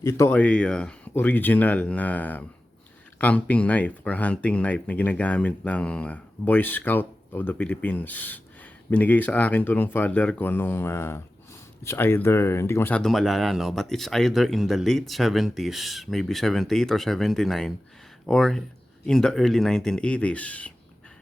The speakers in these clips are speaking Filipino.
Ito ay uh, original na camping knife or hunting knife na ginagamit ng uh, Boy Scout of the Philippines. Binigay sa akin to ng father ko nung uh, it's either, hindi ko masyado maalala, no? But it's either in the late 70s, maybe 78 or 79, or in the early 1980s,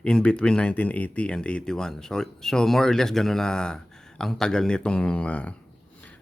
in between 1980 and 81. So, so more or less ganun na ang tagal nitong uh,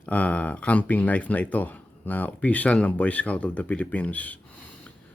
uh, camping knife na ito na official ng Boy Scout of the Philippines.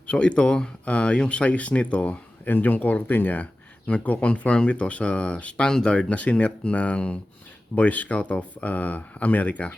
So ito, uh, yung size nito and yung korte niya, nagko-confirm ito sa standard na sinet ng Boy Scout of uh, America.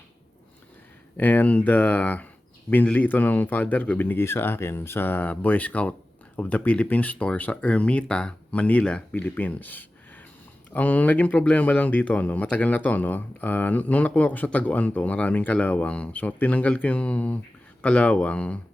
And uh, binili ito ng father ko, binigay sa akin sa Boy Scout of the Philippines store sa Ermita, Manila, Philippines. Ang naging problema lang dito, no, matagal na to, no, uh, nung nakuha ko sa taguan to, maraming kalawang. So, tinanggal ko yung kalawang,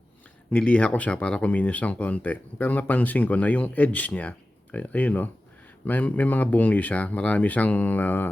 niliha ko siya para kuminis ng konti. Pero napansin ko na yung edge niya, ay, ayun, no, may, may mga bungi siya, marami siyang uh,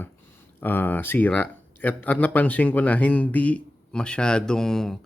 uh, sira. At, at napansin ko na hindi masyadong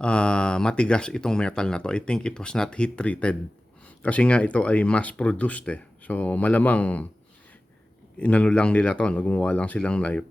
uh, matigas itong metal na to. I think it was not heat treated. Kasi nga ito ay mass produced eh. So malamang inano lang nila to, no? gumawa lang silang knife.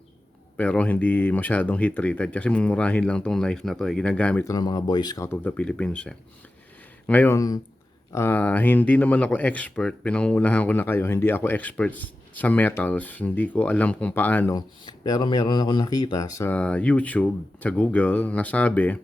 Pero hindi masyadong heat treated kasi mumurahin lang tong knife na to. Eh. Ginagamit to ng mga Boy Scout of the Philippines. Eh. Ngayon, uh, hindi naman ako expert. Pinangunahan ko na kayo. Hindi ako expert sa metals. Hindi ko alam kung paano. Pero meron ako nakita sa YouTube, sa Google, na sabi,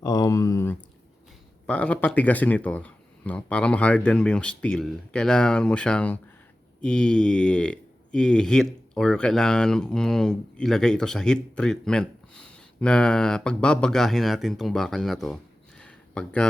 um, para patigasin ito, no? para ma-harden mo yung steel, kailangan mo siyang i- i-heat or kailangan mong ilagay ito sa heat treatment na pagbabagahin natin tong bakal na to pagka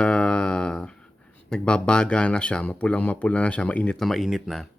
nagbabaga na siya, mapulang mapula na siya, mainit na mainit na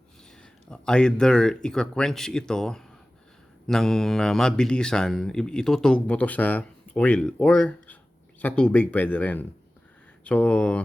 either i-quench ito ng uh, mabilisan, itutug mo to sa oil or sa tubig pwede rin. So,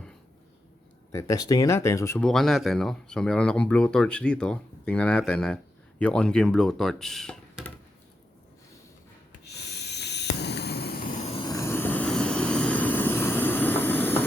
testingin natin, susubukan natin, no? So, meron akong blowtorch dito. Tingnan natin, ha? Yung on ko yung blowtorch.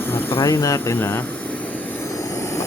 Na-try natin, ha?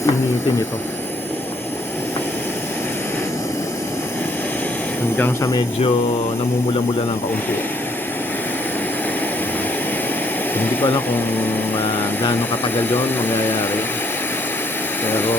Painitin ito. Hanggang sa medyo namumula-mula ng kaunti. Hindi ko alam kung uh, gaano katagal yon mangyayari. Pero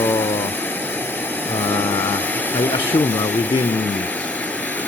I assume uh, within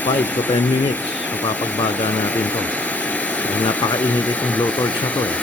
5 to 10 minutes mapapagbaga natin to. Dahil napakainit itong blowtorch na to eh.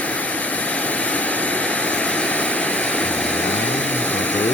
Okay.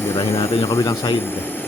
Tirahin natin yung kabilang side.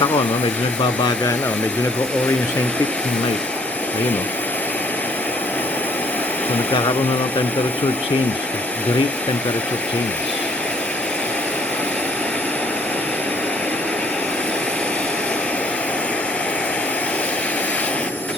Nakikita ko, no, medyo nagbabaga na, oh, medyo nag-orange yung tip ng light. Ayun, no. So, nagkakaroon na ng temperature change. Great temperature change.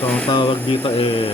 So, ang tawag dito eh,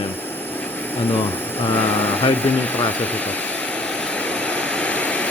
ano, uh, hardening process ito.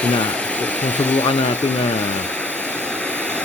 Na, kung subukan natin na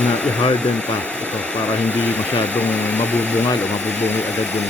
na i-harden pa ito para hindi masyadong mabubungal o mabubungi agad yung,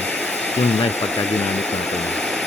yung knife pagka ginamit natin.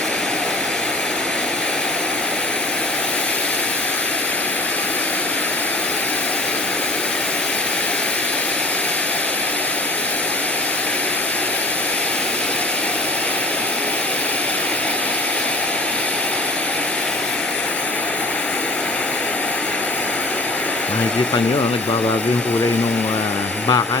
Nakikita niyo, nagbabago yung kulay ng uh, bakal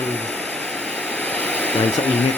dahil sa init.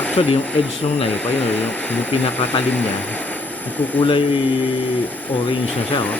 Actually, yung edge ng knife, ayun, yung, yung pinakatalim niya, nagkukulay orange na siya. Oh.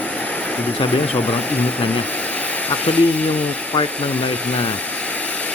Ibig sabihin, sobrang init na niya. Actually, yun yung part ng knife na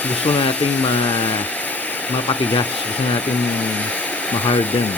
gusto nating ma mapatigas, gusto nating ma-harden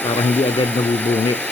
para hindi agad nabubungit.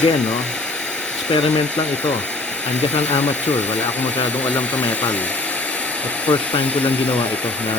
Again, no? Experiment lang ito. I'm just an amateur. Wala akong masyadong alam sa metal. At first time ko lang ginawa ito na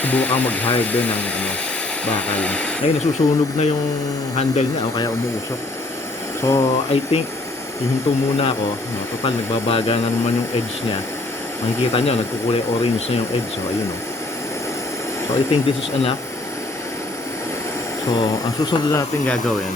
subukang mag-harden ng ano, bakal. Ngayon, nasusunog na yung handle niya o kaya umuusok. So, I think, hihinto muna ako. No? Total, nagbabaga na naman yung edge niya. Makikita nyo, nagkukulay orange na yung edge. So, ayun o. So, I think this is enough. So, ang susunod natin gagawin,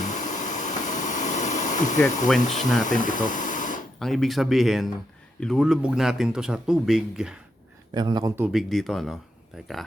i-quench natin ito. Ang ibig sabihin, ilulubog natin to sa tubig. Meron akong tubig dito, no? Teka.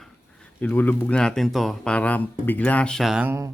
Ilulubog natin to para bigla siyang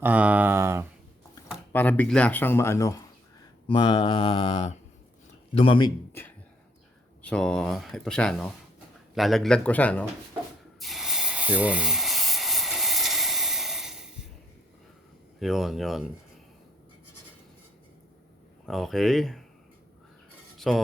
ah para bigla siyang maano ma dumamig. So, ito siya, no? Lalaglag ko siya, no? Yun. Yun, yun. Okay. So,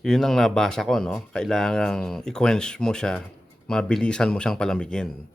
yun ang nabasa ko, no? Kailangang i-quench mo siya, mabilisan mo siyang palamigin.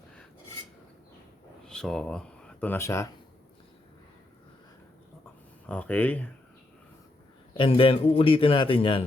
So, ito na siya. Okay. And then, uulitin natin yan.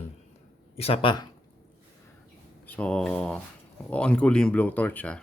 Isa pa. So, on ko yung blowtorch, ha.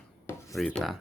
Wait, ha.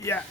Yeah.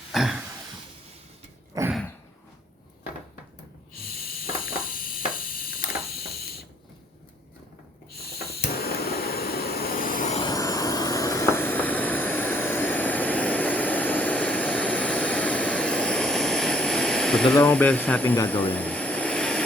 So, dalawang beses natin gagawin.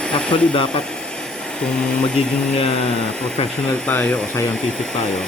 Actually, dapat kung magiging ah, professional tayo o scientific tayo,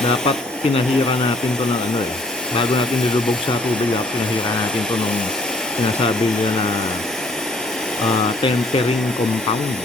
dapat pinahira natin to ng ano eh. Bago natin nilubog sa tubig, dapat pinahira natin to nung sinasabi nila na ah, tempering compound.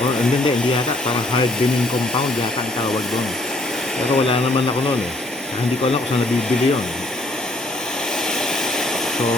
O, hindi, hindi, hindi yata. Parang hardening compound yata ang tawag doon. Pero wala naman ako noon eh. Hindi ko alam kung saan nabibili yun. So,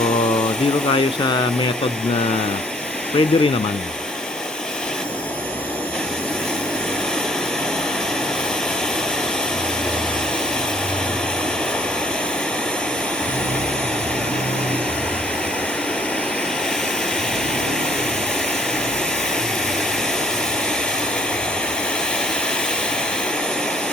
dito tayo sa method na pwede rin naman.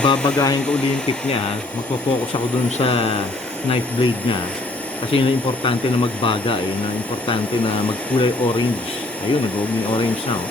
pagbabagahin ko uli yung tip niya, magpo-focus ako dun sa knife blade niya. Kasi yun importante na magbaga, eh, yun ang importante na magkulay orange. Ayun, nag-oging orange na. oh.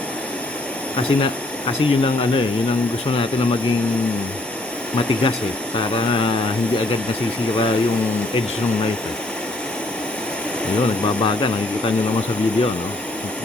Kasi na kasi yun ang ano eh, yun ang gusto natin na maging matigas eh para hindi agad nasisira yung edge ng knife eh. Ayun, nagbabaga, nakikita niyo naman sa video, no?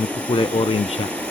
Nagkukulay orange siya.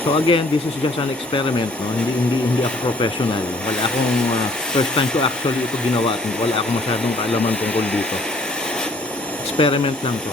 So again, this is just an experiment, no? Hindi hindi hindi ako professional. Wala akong uh, first time ko actually ito ginawa at wala akong masyadong kaalaman tungkol dito. Experiment lang 'to.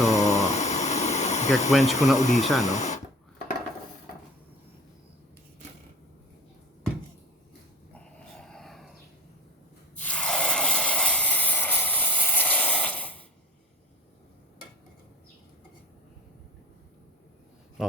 So, i-quench ko na uli no?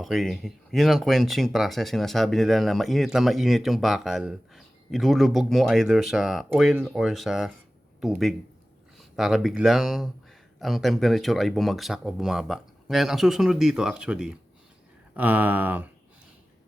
Okay. Yun ang quenching process. Sinasabi nila na mainit na mainit yung bakal. Ilulubog mo either sa oil or sa tubig. Para biglang ang temperature ay bumagsak o bumaba. Ngayon, ang susunod dito actually, ah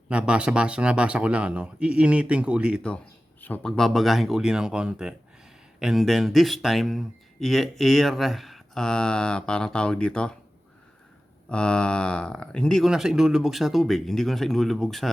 nabasa-basa, nabasa ko lang ano, iinitin ko uli ito. So, pagbabagahin ko uli ng konti. And then, this time, i-air, ah parang tawag dito, ah hindi ko na siya ilulubog sa tubig, hindi ko na siya ilulubog sa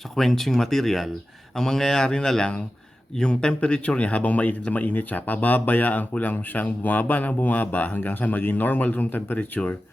sa quenching material. Ang mangyayari na lang, yung temperature niya habang mainit na mainit siya, pababayaan ko lang siyang bumaba na bumaba hanggang sa maging normal room temperature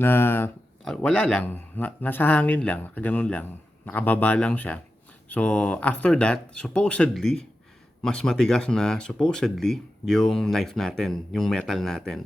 na ah, wala lang, na, nasa hangin lang, kaganon lang, nakababa lang siya. So, after that, supposedly, mas matigas na supposedly yung knife natin, yung metal natin.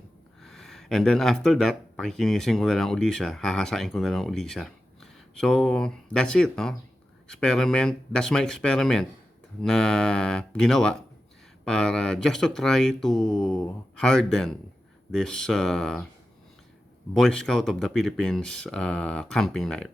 And then after that, pakikinisin ko na lang uli siya, hahasain ko na lang uli siya. So, that's it, no? Experiment, that's my experiment na ginawa para just to try to harden this uh, Boy Scout of the Philippines uh, camping knife.